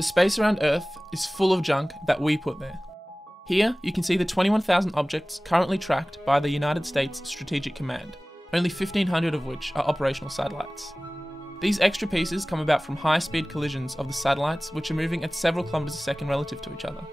The space around Earth is full of junk that we put there. Here, you can see the 21,000 objects currently tracked by the United States Strategic Command, only 1,500 of which are operational satellites. These extra pieces come about from high-speed collisions of the satellites which are moving at several kilometers a second relative to each other.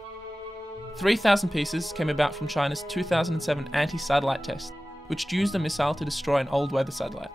3,000 pieces came about from China's 2007 anti-satellite test, which used a missile to destroy an old weather satellite.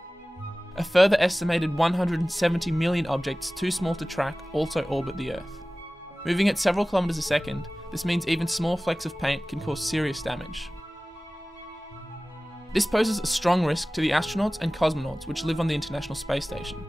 A further estimated 170 million objects too small to track also orbit the Earth. Moving at several kilometers a second, this means even small flecks of paint can cause serious damage. This poses a strong risk to the astronauts and cosmonauts which live on the International Space Station.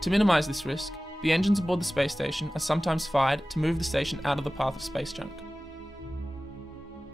To minimise this risk, the engines aboard the space station are sometimes fired to move the station out of the path of space junk.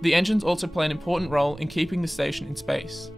The engines also play an important role in keeping the station in space,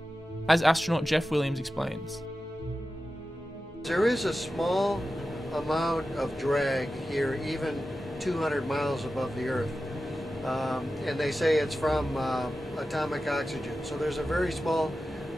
as astronaut Jeff Williams explains. There is a small amount of drag here, even 200 miles above the Earth. Um, and they say it's from uh, atomic oxygen. So there's a very small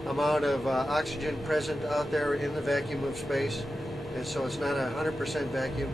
amount of uh, oxygen present out there in the vacuum of space. And so it's not a 100% vacuum.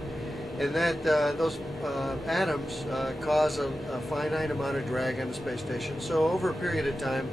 And that uh, those uh, atoms uh, cause a, a finite amount of drag on the space station. So over a period of time,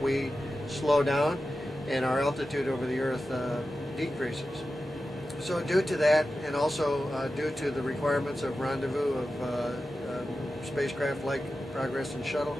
we slow down and our altitude over the Earth uh, decreases. So due to that, and also uh, due to the requirements of rendezvous of uh, um, spacecraft like Progress and Shuttle,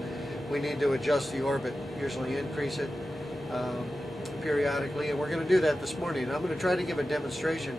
we need to adjust the orbit, usually increase it um, periodically, and we're going to do that this morning. I'm going to try to give a demonstration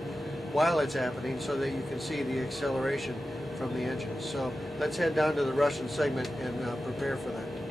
while it's happening so that you can see the acceleration from the engines. So let's head down to the Russian segment and uh, prepare for that.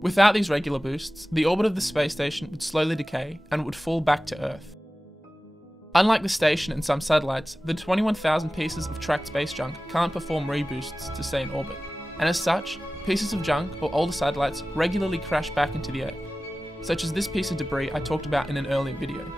Without these regular boosts, the orbit of the space station would slowly decay and would fall back to Earth. Unlike the station and some satellites, the 21,000 pieces of tracked space junk can't perform reboosts to stay in orbit, and as such, pieces of junk or older satellites regularly crash back into the Earth, such as this piece of debris I talked about in an earlier video.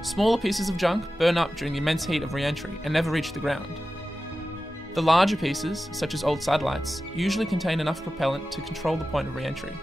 Smaller pieces of junk burn up during the immense heat of re-entry and never reach the ground, the larger pieces, such as old satellites, usually contain enough propellant to control the point of re-entry.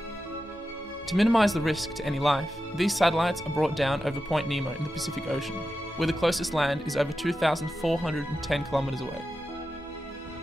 To minimise the risk to any life, these satellites are brought down over Point Nemo in the Pacific Ocean, where the closest land is over 2,410 kilometres away.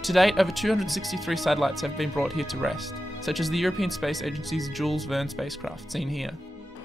To date, over 263 satellites have been brought here to rest, such as the European Space Agency's Jules Verne spacecraft, seen here.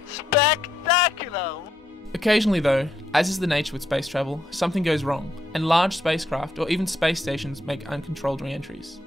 Spectacular! Occasionally, though, as is the nature with space travel, something goes wrong, and large spacecraft or even space stations make uncontrolled re entries.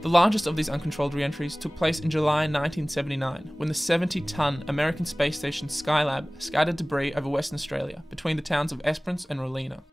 The largest of these uncontrolled re entries took place in July 1979 when the 70 ton American space station Skylab scattered debris over Western Australia between the towns of Esperance and Rawlinna.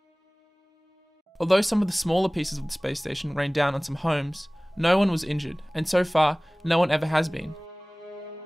Although some of the smaller pieces of the space station rained down on some homes, no one was injured, and so far, no one ever has been,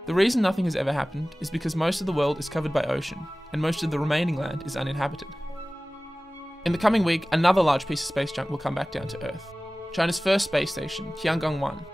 the reason nothing has ever happened is because most of the world is covered by ocean, and most of the remaining land is uninhabited. In the coming week, another large piece of space junk will come back down to Earth China's first space station, Tiangong 1.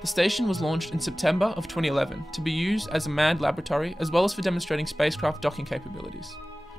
The station was launched in September of 2011 to be used as a manned laboratory as well as for demonstrating spacecraft docking capabilities.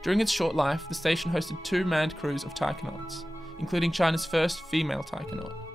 During its short life, the station hosted two manned crews of taikonauts, including China's first female taikonaut.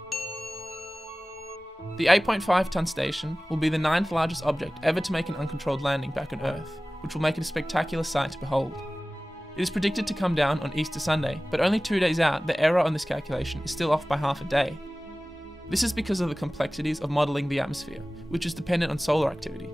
The 8.5 ton station will be the ninth largest object ever to make an uncontrolled landing back on Earth, which will make it a spectacular sight to behold. It is predicted to come down on Easter Sunday, but only two days out, the error on this calculation is still off by half a day. This is because of the complexities of modelling the atmosphere, which is dependent on solar activity.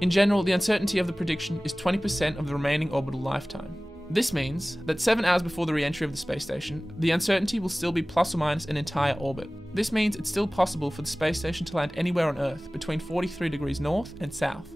In general, the uncertainty of the prediction is 20% of the remaining orbital lifetime. This means that 7 hours before the re-entry of the space station, the uncertainty will still be plus or minus an entire orbit. This means it's still possible for the space station to land anywhere on Earth between 43 degrees north and south.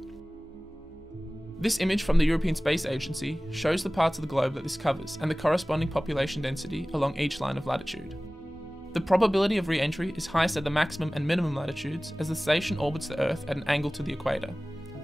This image from the European Space Agency shows the parts of the globe that this covers and the corresponding population density along each line of latitude. The probability of re-entry is highest at the maximum and minimum latitudes as the station orbits the Earth at an angle to the equator.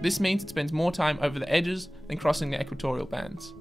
This means it spends more time over the edges than crossing the equatorial bands.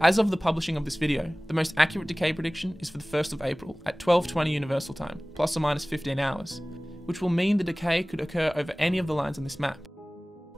As of the publishing of this video, the most accurate decay prediction is for the 1st of April at 12.20 Universal Time, plus or minus 15 hours, which will mean the decay could occur over any of the lines on this map.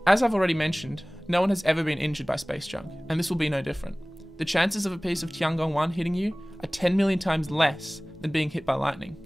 As I've already mentioned, no one has ever been injured by space junk, and this will be no different. The chances of a piece of Tiangong 1 hitting you are 10 million times less than being hit by lightning.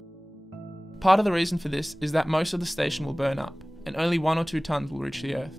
Part of the reason for this is that most of the station will burn up, and only 1 or 2 tons will reach the Earth.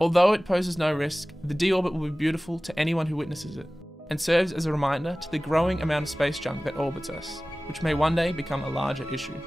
Although it poses no risk, the deorbit will be beautiful to anyone who witnesses it. and serves as a reminder to the growing amount of space junk that orbits us, which may one day become a larger issue.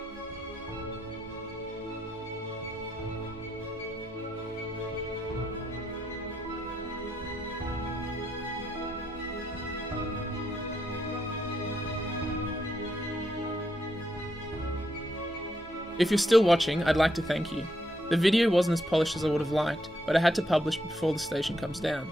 If you're still watching, I'd like to thank you. The video wasn't as polished as I would have liked, but I had to publish before the station comes down.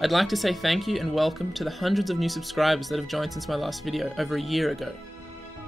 I'd like to say thank you and welcome to the hundreds of new subscribers that have joined since my last video over a year ago.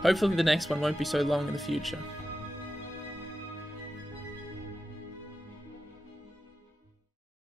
Hopefully the next one won't be so long in the future.